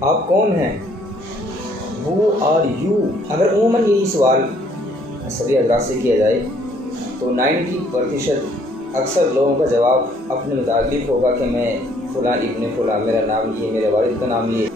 آپ کون ہیں؟ وہ آر یو اگر عموماً یہی سوال سبھی حضرات سے کیا جائے، تو نائنٹی پرتیشت اکثر لوگوں کا جواب اپنے متعلق ہوگا کہ میں فلاں ابن فلاں میرا نام یہ میرے والد کا نام یہ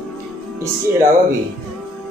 اس کے علاوہ بھی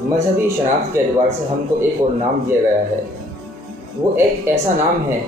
مذہبی شناخت کے اعتبار سے ہم کو ایک اور نام دیا گیا ہے۔ وہ ایک ایسا نام ہے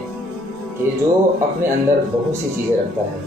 کہ جو اپنے اندر بہت سی چیزیں رکھتا ہے۔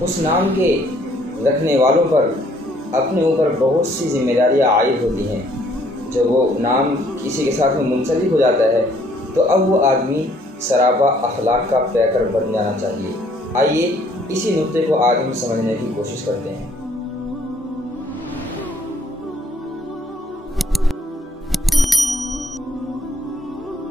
اس نام کے رکھنے والوں پر اپنے اوپر بہت سی ذمہ داریاں عائد ہوتی ہیں۔ جب وہ نام کسی کے ساتھ میں منسلک ہو جاتا ہے، تو اب وہ آدمی سرابہ اخلاق کا پیکر بن جانا چاہیے۔ آئیے اسی نقطے کو آج ہم سمجھنے کی کوشش کرتے ہیں۔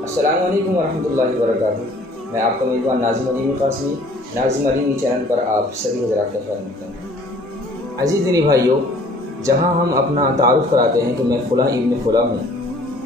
السلام علیکم ورحمۃ اللہ وبرکاتہ۔ میں آپ کا میزبان ناظم علیم قاسمی ناظم علیمی چینل پر آپ سبھی حضرات کا خیال رکھتا ہوں عزیز دینی بھائیوں جہاں ہم اپنا تعارف کراتے ہیں کہ میں فلاں ابن فلاں ہوں،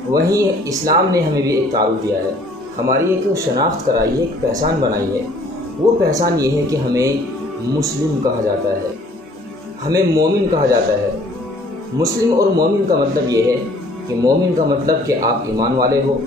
وہیں اسلام نے ہمیں بھی ایک تعارف دیا ہے۔ ہماری ایک شناخت کرائی ہے، ایک پہچان بنائی ہے۔ وہ پہچان یہ ہے کہ ہمیں مسلم کہا جاتا ہے۔ ہمیں مومن کہا جاتا ہے۔ مسلم اور مومن کا مطلب یہ ہے کہ مومن کا مطلب کہ آپ ایمان والے ہو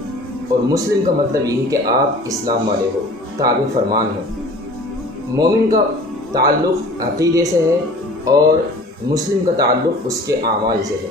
اور مسلم کا مطلب یہ ہے کہ آپ اسلام والے ہو تابع فرمان ہو۔ مومن کا تعلق عقیدے سے ہے اور مسلم کا تعلق اس کے اعمال سے ہے۔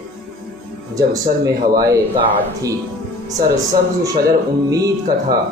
جب سر میں ہوائے طاعت تھی، سر سبز شجر امید کا تھا۔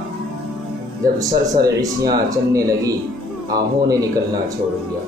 جب سر سر عصیاں چلنے لگی آہوں نے نکلنا چھوڑ دیا۔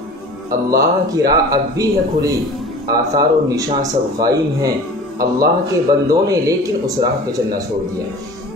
اللہ کی راہ اب بھی ہے کھلی۔ آثار و نشاں سب قائم ہیں۔ اللہ کے بندوں نے لیکن اس راہ پہ چلنا چھوڑ دیا۔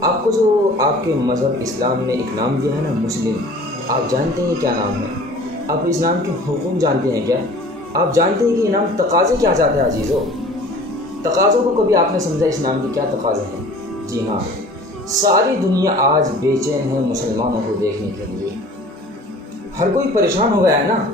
آپ کو جو آپ کے مذہب اسلام نے ایک نام دیا ہے نا، مسلم۔ آپ جانتے ہیں کیا نام ہے؟ آپ اس نام کے حکم جانتے ہیں کیا؟ آپ جانتے ہیں کہ یہ نام تقاضے کیا چاہتے ہیں عزیزو تقاضوں کو کبھی آپ نے سمجھا اس نام کے کیا تقاضے ہیں؟ جی ہاں. ساری دنیا آج بے چین ہے مسلمانوں کو دیکھنے کے لیے. ہر کوئی پریشان ہو گیا ہے نا؟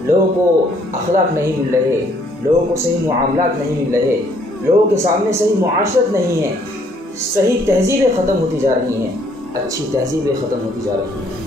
لوگوں کو اخلاق نہیں مل رہے، لوگوں کو صحیح معاملات نہیں مل رہے، لوگوں کے سامنے صحیح معاشرت نہیں ہے، صحیح تہذیبیں ختم ہوتی جا رہی ہیں، اچھی تہذیبیں ختم ہوتی جا رہی ہیں۔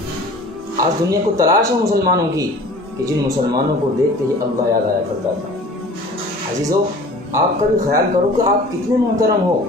آج دنیا کو تلاش ہے مسلمانوں کی کہ جن مسلمانوں کو دیکھتے ہی اللہ یاد آیا کرتا تھا۔ عزیزو، آپ کا بھی خیال کرو کہ آپ کتنے محترم ہو۔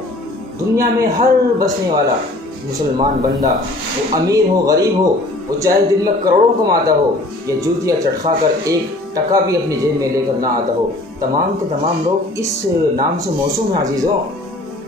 دنیا میں ہر بسنے والا مسلمان بندہ، وہ امیر ہو، غریب ہو، وہ چاہے دن میں کروڑوں کماتا ہو، یا جوتیاں چٹکا کر ایک ٹکا بھی اپنی جیب میں لے کر نہ آتا ہو۔ تمام کے تمام لوگ اس نام سے موسوم ہیں عزیز ہو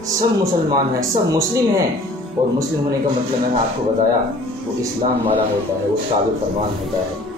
سب مسلمان ہیں، سب مسلم ہیں۔ اور مسلم ہونے کا مطلب میں نے آپ کو بتایا، وہ اسلام والا ہوتا ہے، وہ تابع فرمان ہوتا ہے۔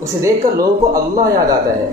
اسے دیکھ کر لوگوں کو اللہ یاد آتا ہے۔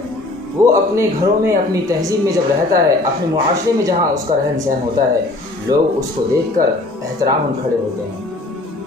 وہ اپنے گھروں میں، اپنی تہذیب میں جب رہتا ہے، اپنے معاشرے میں جہاں اس کا رہن سہن ہوتا ہے، لوگ اس کو دیکھ کر احترام ان کھڑے ہوتے ہیں۔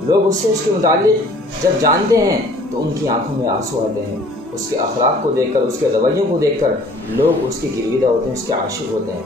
لوگ اس سے، اس کے متعلق جب جانتے ہیں، تو ان کی آنکھوں میں آنسو آتے ہیں۔ اس کے اخلاق کو دیکھ کر، اس کے رویوں کو دیکھ کر لوگ اس کی گرویدہ ہوتے ہیں، اس کے عاشق ہوتے ہیں۔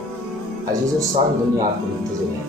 عزیز و، ساری دنیا آپ کو منتظر ہے۔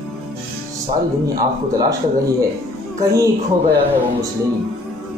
ساری دنیا آپ کو تلاش کر رہی ہے۔ کہیں کھو گیا ہے وہ مسلم،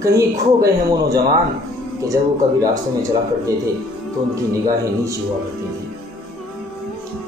کہیں کھو گئے ہیں وہ نوجوان۔ کہ جب وہ کبھی راستے میں چلا کرتے تھے تو ان کی نگاہیں نیچی ہوا کرتی تھی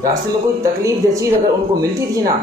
راستے میں کوئی تکلیف دہ چیز اگر ان کو ملتی تھی نا،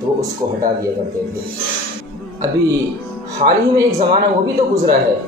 تو وہ اس کو ہٹا دیا کرتے تھے۔ ابھی حال ہی میں ایک زمانہ وہ بھی تو گزرا ہے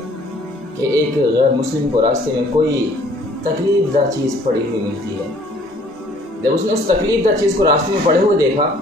کہ ایک غیر مسلم کو راستے میں کوئی تکلیف دہ چیز پڑی ہوئی ملتی ہے۔ جب اس نے اس تکلیف دہ چیز کو راستے میں پڑے ہوئے دیکھا،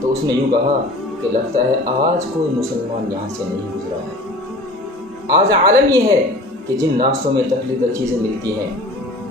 تو اس نے یوں کہا کہ لگتا ہے آج کوئی مسلمان یہاں سے نہیں گزرا ہے۔ آج عالم یہ ہے کہ جن راستوں میں تکلیف دہ چیزیں ملتی ہیں،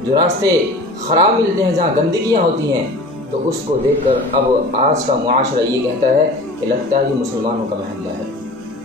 جو راستے خراب ملتے ہیں جہاں گندگیاں ہوتی ہیں، تو اس کو دیکھ کر اب آج کا معاشرہ یہ کہتا ہے کہ لگتا ہے یہ مسلمانوں کا محلہ ہے،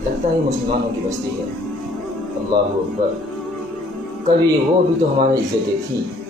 لگتا ہے یہ مسلمانوں کی بستی ہے۔ اللہ اکبر۔ کبھی وہ بھی تو ہماری عزتیں تھیں،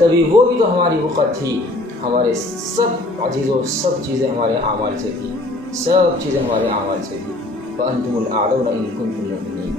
کبھی وہ بھی تو ہماری وقت تھی، ہمارے سب عزیز و سب چیزیں ہمارے اعمال سے تھیں، سب چیزیں ہمارے اعمال سے تھیں۔ وَأَنْتُمُ الْأَعْلَوْنَ إِن كُنتُم مُؤْمِنِينَ۔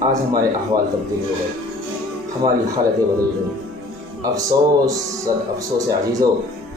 آج ہمارے احوال تبدیل ہو گئے۔ ہماری حالتیں بدل گئی افسوس سر افسوس عزیز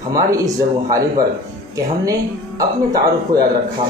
ہماری اس ضرور حالی پر کہ ہم نے اپنے تعارف کو یاد رکھا۔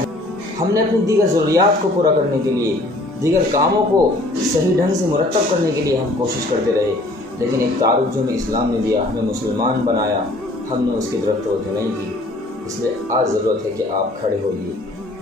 ہم نے اپنی دیگر ضروریات کو پورا کرنے کے لیے، دیگر کاموں کو صحیح ڈھنگ سے مرتب کرنے کے لیے ہم کوشش کرتے رہے۔ لیکن ایک تعارف جو ہمیں اسلام نے دیا، ہمیں مسلمان بنایا، ہم نے اس کی طرف توجہ نہیں کی۔ اس لیے آج ضرورت ہے کہ آپ کھڑے ہوئیے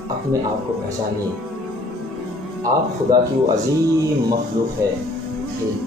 اپنے آپ کو پہچانیے۔ آپ خدا کی وہ عظیم مخلوق ہے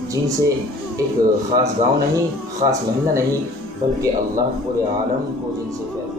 جن سے ایک خاص گاؤں نہیں، خاص محلہ نہیں، بلکہ اللہ پورے عالم کو جن سے فیض